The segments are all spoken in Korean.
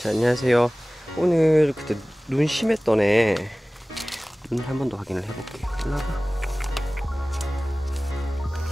자, 안녕하세요. 오늘 그때 눈 심했던 애, 눈한번 더 확인을 해볼게요. 올라가.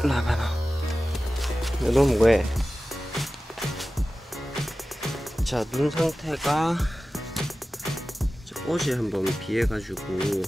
올라가, 너. 너무 뭐해? 자, 눈 상태가 자, 어제 한번 비해 가지고, 음,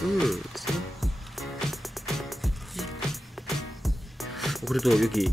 음, 글쎄요. 어, 그래도 여기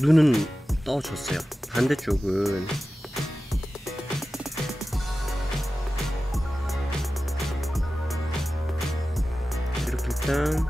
눈은 떠졌어요. 반대쪽은 이렇게 일단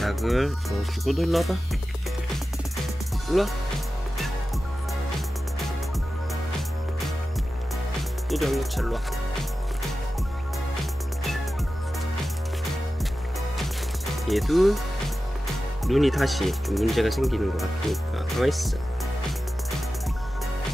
약을 넣어주고 너 일로 와봐. 일로 와. 너도 양념차 일로 와. 얘도 눈이 다시 좀 문제가 생기는 것 같으니까 가만히 있어.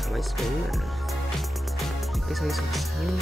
가만히 있어 맨날. 이상 이상 이상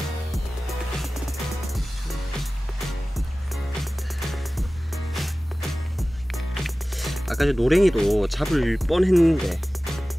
아까 저 노랭이도 잡을 뻔했는데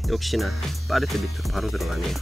역시나 파레트 밑으로 바로 들어가네요.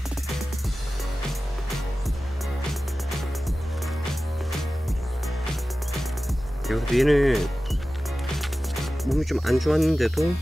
여기도 얘는 몸이 좀 안 좋았는데도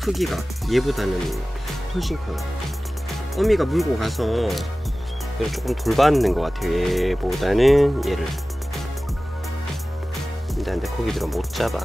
크기가 얘보다는 훨씬 커요. 어미가 물고 가서 조금 돌봤는 것 같아요. 얘보다는 얘를. 근데 거기 들어 못 잡아.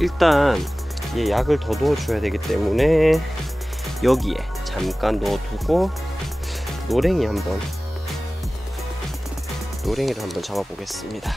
일단 얘 약을 더 넣어줘야 되기 때문에 여기에 잠깐 넣어두고 노랭이 한번 노랭이를 한번 잡아보겠습니다.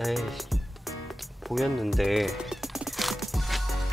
에이 보였는데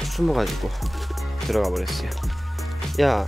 숨어가지고 들어가 버렸어요. 야.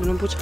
이런 보자.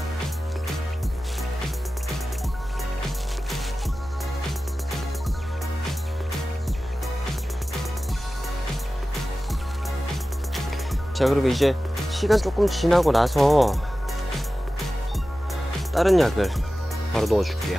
자, 그러면 이제 시간 조금 지나고 나서 다른 약을 바로 넣어줄게요.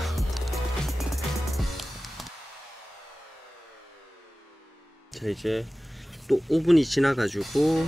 자, 이제 또 5분이 지나가지고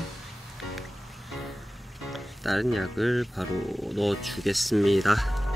다른 약을 바로 넣어주겠습니다.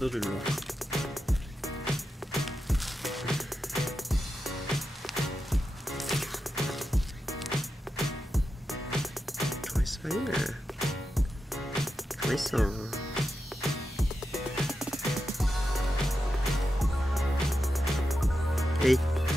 얘도 줄로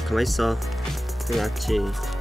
가만있어 있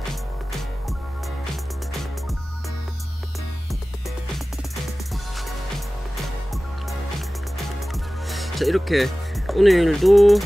자 이렇게 오늘도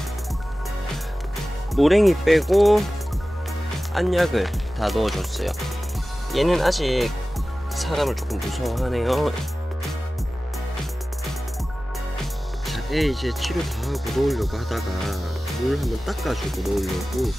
노랭이 빼고 안약을 다 넣어줬어요. 얘는 아직 사람을 조금 무서워하네요. 자, 애 이제 치료 다 하고 놓으려고 하다가 물 한번 닦아주고 놓으려고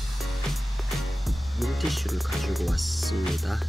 물티슈를 가지고 왔습니다.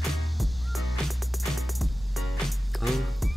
아우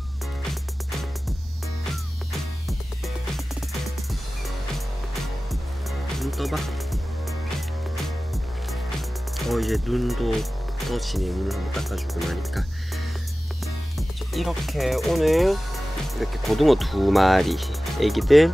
떠봐. 어 이제 눈도 떠지네. 눈을 한번 닦아주고 나니까. 이렇게 오늘 이렇게 고등어 두 마리 애기들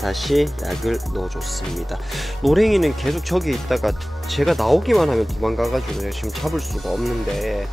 다시 약을 넣어줬습니다. 노랭이는 계속 저기 있다가 제가 나오기만 하면 도망가가지고 지금 잡을 수가 없는데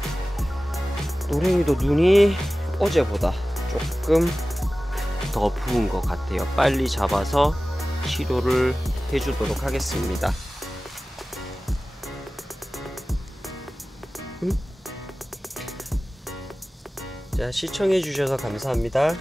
노랭이도 눈이 어제보다 조금 더 부은 것 같아요. 빨리 잡아서 치료를 해주도록 하겠습니다. 음? 자, 시청해주셔서 감사합니다.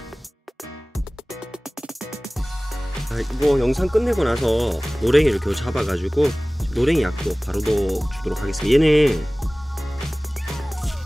아, 이거 영상 끝내고 나서 노랭이를 겨우 잡아가지고 노랭이 약도 바로 넣어 주도록 하겠습니다. 얘는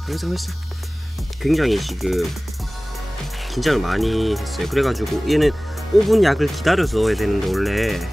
항상 했어. 굉장히 지금 긴장을 많이 했어요. 그래가지고 얘는 5분 약을 기다려서 넣어야 되는데 원래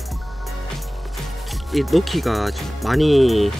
이 넣기가 좀 많이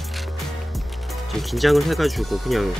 좀 긴장을 해가지고 그냥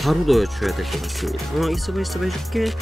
바로 넣어줘야 될 것 같습니다. 어 있어봐 있어봐 해줄게.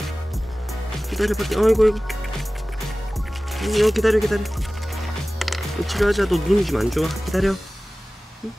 기다려봐. 아이고 아이고. 어 기다려 기다려. 어, 치료하자. 너 눈이 좀 안 좋아. 기다려. 응?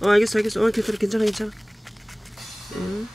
어 알겠어 알겠어. 어 괜찮아 괜찮아 괜찮아. 응.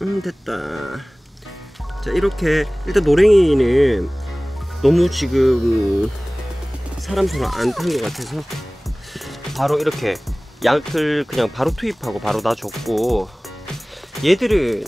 음 됐다. 자 이렇게 일단 노랭이는 너무 지금 사람 손을 안 탄 것 같아서 바로 이렇게 약을 그냥 바로 투입하고 바로 놔줬고 얘들은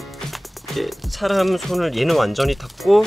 이제 사람 손을 얘는 완전히 탔고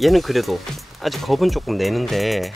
얘는 그래도 아직 겁은 조금 내는데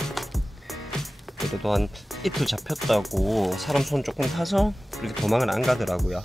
그래도 한 이틀 잡혔다고 사람 손 조금 타서 그렇게 도망을 안 가더라고요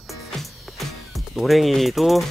노랭이도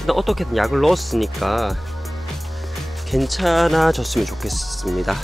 일단 어떻게든 약을 넣었으니까 괜찮아졌으면 좋겠습니다.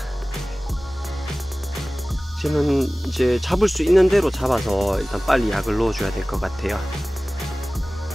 저는 이제 잡을 수 있는 대로 잡아서 일단 빨리 약을 넣어줘야 될 것 같아요.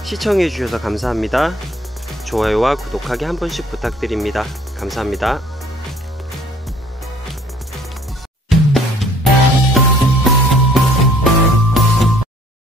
시청해 주셔서 감사합니다. 좋아요와 구독하기 한 번씩 부탁드립니다. 감사합니다.